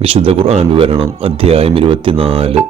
വിശുദ്ധ ഖുർആൻ വിവരണം അധ്യായം ഇരുപത്തിനാല്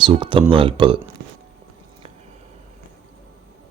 സൂക്തം നാൽപ്പത്.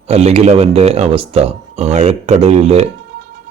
അല്ലെങ്കിൽ അവന്റെ അവസ്ഥ ആഴക്കടലിലെ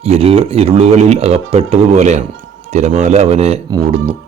ഇരു ഇരുളുകളിൽ അകപ്പെട്ടതുപോലെയാണ്. തിരമാല അവനെ മൂടുന്നു.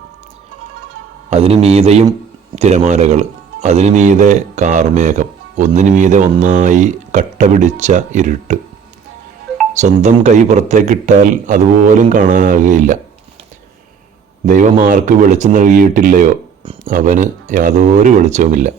അതിനു മീതെയും തിരമാലകൾ അതിനു മീതെ കാർമേഘം ഒന്നിനു മീതെ ഒന്നായി കട്ട പിടിച്ച ഇരുട്ട്. സ്വന്തം കൈ പുറത്തേക്കിട്ടാൽ അതുപോലും കാണാനാകുകയില്ല. ദൈവം ആർക്ക് വെളിച്ചം നൽകിയിട്ടില്ലയോ അവന് യാതൊരു വെളിച്ചവുമില്ല.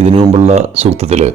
ഇതിനു മുമ്പുള്ള സൂക്തത്തിൽ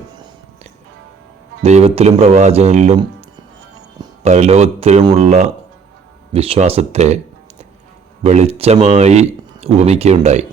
ദൈവത്തിലും പ്രവാചകനിലും പരലോകത്തിലുമുള്ള വിശ്വാസത്തെ വെളിച്ചമായി ഉപമിക്കുകയുണ്ടായി.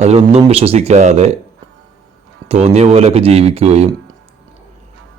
അതിലൊന്നും വിശ്വസിക്കാതെ തോന്നിയ പോലെയൊക്കെ ജീവിക്കുകയും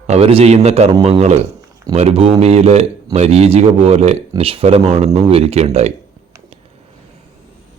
അവർ ചെയ്യുന്ന കർമ്മങ്ങൾ മരുഭൂമിയിലെ മരീചിക പോലെ നിഷ്ഫലമാണെന്നും വിവരിക്കുകയുണ്ടായി.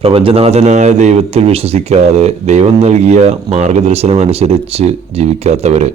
പ്രപഞ്ചനാഥനായ ദൈവത്തിൽ വിശ്വസിക്കാതെ ദൈവം നൽകിയ മാർഗദർശനം അനുസരിച്ച് ജീവിക്കാത്തവർ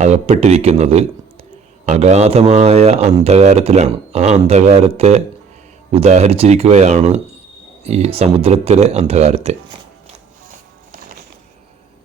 അകപ്പെട്ടിരിക്കുന്നത് അഗാധമായ അന്ധകാരത്തിലാണ്. ആ അന്ധകാരത്തെ ഉദാഹരിച്ചിരിക്കുകയാണ് ഈ സമുദ്രത്തിലെ അന്ധകാരത്തെ.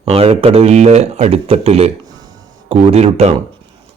ആഴക്കടലിലെ അടിത്തട്ടിൽ കൂരിരുട്ടാണ്.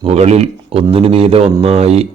മുകളിൽ ഒന്നിനു മീതെ ഒന്നായി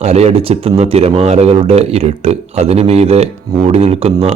അലയടിച്ചെത്തുന്ന തിരമാലകളുടെ ഇരുട്ട് അതിനു മീതെ മൂടി നിൽക്കുന്ന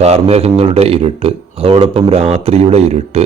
കാർമേഘങ്ങളുടെ ഇരുട്ട് അതോടൊപ്പം രാത്രിയുടെ ഇരുട്ട്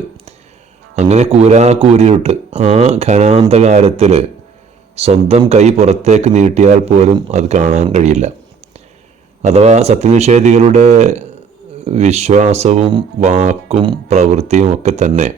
അങ്ങനെ കൂരാക്കൂരിട്ട് ആ ഘനാന്തകാരത്തിൽ സ്വന്തം കൈ പുറത്തേക്ക് നീട്ടിയാൽ പോലും അത് കാണാൻ കഴിയില്ല. അഥവാ സത്യനിഷേധികളുടെ വിശ്വാസവും വാക്കും പ്രവൃത്തിയും ഒക്കെ തന്നെ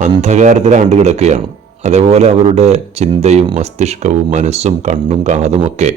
അന്ധകാരത്തിലാണ്ട് കിടക്കുകയാണ്. അതേപോലെ അവരുടെ ചിന്തയും മസ്തിഷ്കവും മനസ്സും കണ്ണും കാതുമൊക്കെ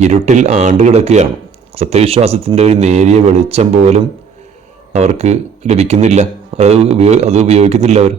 ഇരുട്ടിൽ ആണ്ട് കിടക്കുകയാണ്. സത്യവിശ്വാസത്തിന്റെ ഒരു നേരിയ വെളിച്ചം പോലും അവർക്ക് ലഭിക്കുന്നില്ല. അത് ഉപയോ അത് ഉപയോഗിക്കുന്നില്ല അവർ.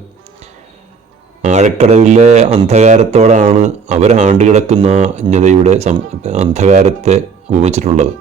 ആഴക്കടലിലെ അന്ധകാരത്തോടാണ് അവർ ആണ്ട് കിടക്കുന്ന അജ്ഞതയുടെ സം അന്ധകാരത്തെ ഉപമിച്ചിട്ടുള്ളത്.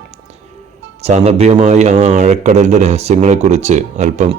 സാന്ദർഭികമായി ആ ആഴക്കടലിന്റെ രഹസ്യങ്ങളെക്കുറിച്ച് അല്പം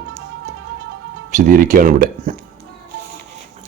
വിശദീകരിക്കുകയാണ് ഇവിടെ.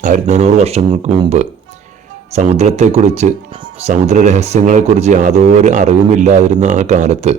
ആയിരത്തി നാനൂറ് വർഷങ്ങൾക്ക് മുമ്പ് സമുദ്രത്തെക്കുറിച്ച് സമുദ്ര രഹസ്യങ്ങളെക്കുറിച്ച് യാതൊരു അറിവുമില്ലാതിരുന്ന ആ കാലത്ത്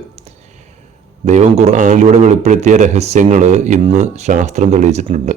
ദൈവം ഖുർആാനിലൂടെ വെളിപ്പെടുത്തിയ രഹസ്യങ്ങൾ ഇന്ന് ശാസ്ത്രം തെളിയിച്ചിട്ടുണ്ട്.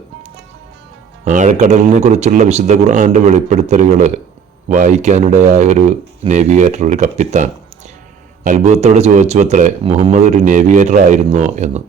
ആഴക്കടലിനെ കുറിച്ചുള്ള വിശുദ്ധ ഖുർആാന്റെ വെളിപ്പെടുത്തലുകൾ വായിക്കാനിടയായ ഒരു നേവിഗേറ്റർ ഒരു കപ്പിത്താൻ. അത്ഭുതത്തോടെ ചോദിച്ചു അത്രേ മുഹമ്മദ് ഒരു നേവിഗേറ്റർ ആയിരുന്നോ എന്ന്.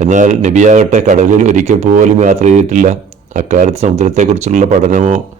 എന്നാൽ നബിയാകട്ടെ കടലിൽ ഒരിക്കൽ പോലും യാത്ര ചെയ്തിട്ടില്ല. അക്കാലത്ത് സമുദ്രത്തെക്കുറിച്ചുള്ള പഠനമോ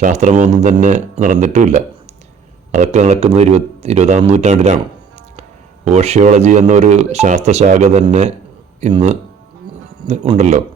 ശാസ്ത്രമോ ഒന്നും തന്നെ നടന്നിട്ടുമില്ല. അതൊക്കെ നടക്കുന്നത് ഇരുപത് ഇരുപതാം നൂറ്റാണ്ടിലാണ്. ഓഷിയോളജി എന്നൊരു ശാസ്ത്രശാഖ തന്നെ ഇന്ന് ഉണ്ടല്ലോ.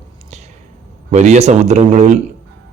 വലിയ സമുദ്രങ്ങളിൽ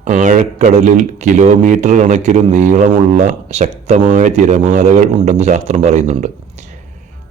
ആഴക്കടലിൽ കിലോമീറ്റർ കണക്കിന് നീളമുള്ള ശക്തമായ തിരമാലകൾ ഉണ്ടെന്ന് ശാസ്ത്രം പറയുന്നുണ്ട്.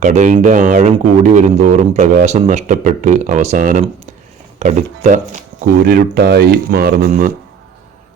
കടലിന്റെ ആഴം കൂടി വരുന്തോറും പ്രകാശം നഷ്ടപ്പെട്ട് അവസാനം കടുത്ത കൂരിരുട്ടായി മാറുമെന്ന്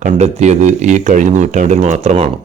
കണ്ടെത്തിയത് ഈ കഴിഞ്ഞ നൂറ്റാണ്ടിൽ മാത്രമാണ്.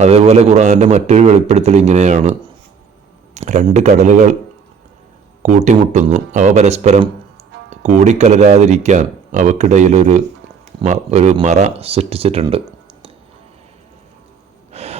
അതേപോലെ ഖുറാന്റെ മറ്റൊരു വെളിപ്പെടുത്തൽ ഇങ്ങനെയാണ്. രണ്ട് കടലുകൾ കൂട്ടിമുട്ടുന്നു. അവ പരസ്പരം കൂടിക്കലരാതിരിക്കാൻ അവക്കിടയിലൊരു ഒരു മറ സൃഷ്ടിച്ചിട്ടുണ്ട്.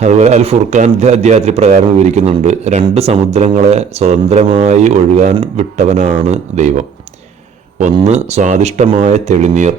അതുപോലെ അൽ ഫുർഖാന്റെ അധ്യായത്തിൽ പ്രകാരം വിവരിക്കുന്നുണ്ട് രണ്ട് സമുദ്രങ്ങളെ സ്വതന്ത്രമായി ഒഴുകാൻ വിട്ടവനാണ് ദൈവം. ഒന്ന് സ്വാദിഷ്ടമായ തെളിനീർ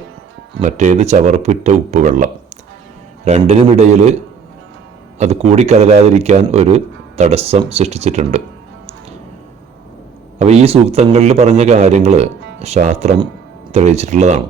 മറ്റേത് ചവർപ്പിറ്റ ഉപ്പുവെള്ളം. രണ്ടിനുമിടയിൽ അത് കൂടിക്കലരാതിരിക്കാൻ ഒരു തടസ്സം സൃഷ്ടിച്ചിട്ടുണ്ട്. അപ്പോൾ ഈ സൂക്തങ്ങളിൽ പറഞ്ഞ കാര്യങ്ങൾ ശാസ്ത്രം തെളിയിച്ചിട്ടുള്ളതാണ്.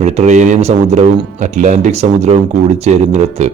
മെഡിറ്ററേനിയൻ സമുദ്രവും അറ്റ്ലാന്റിക് സമുദ്രവും കൂടിച്ചേരുന്നിടത്ത്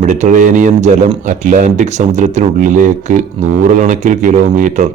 മെഡിറ്ററേനിയൻ ജലം അറ്റ്ലാന്റിക് സമുദ്രത്തിനുള്ളിലേക്ക് നൂറുകണക്കിന് കിലോമീറ്റർ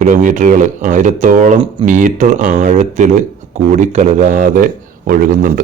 കിലോമീറ്ററുകൾ ആയിരത്തോളം മീറ്റർ ആഴത്തിൽ കൂടിക്കലരാതെ ഒഴുകുന്നുണ്ട്.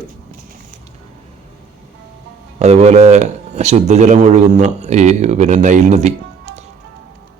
അതുപോലെ ശുദ്ധജലം ഒഴുകുന്ന ഈ പിന്നെ നൈൽ നദി.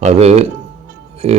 അത്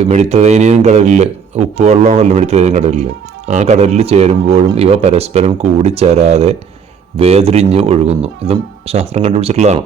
മെഡിറ്ററേനിയൻ കടലിൽ ഉപ്പുവെള്ളമല്ല മെഡിറ്ററേനിയൻ കടലിൽ ആ കടലിൽ ചേരുമ്പോഴും ഇവ പരസ്പരം കൂടിച്ചേരാതെ വേതിരിഞ്ഞ് ഒഴുകുന്നു. ഇതും ശാസ്ത്രം കണ്ടുപിടിച്ചിട്ടുള്ളതാണ്.